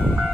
you